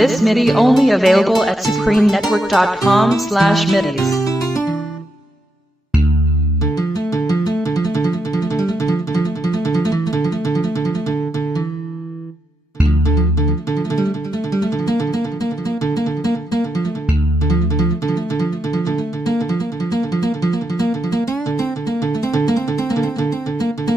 this MIDI only available at supremenetwork.com slash midis.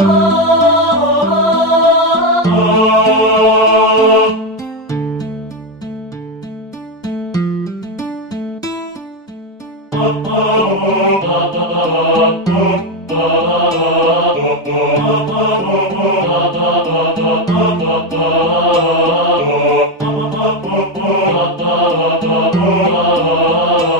Oh,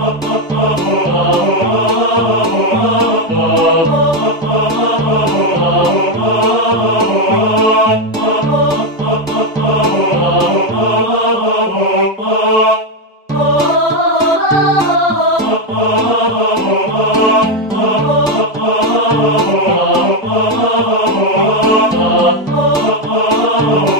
Papa.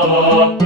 Oh,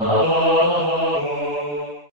Oh,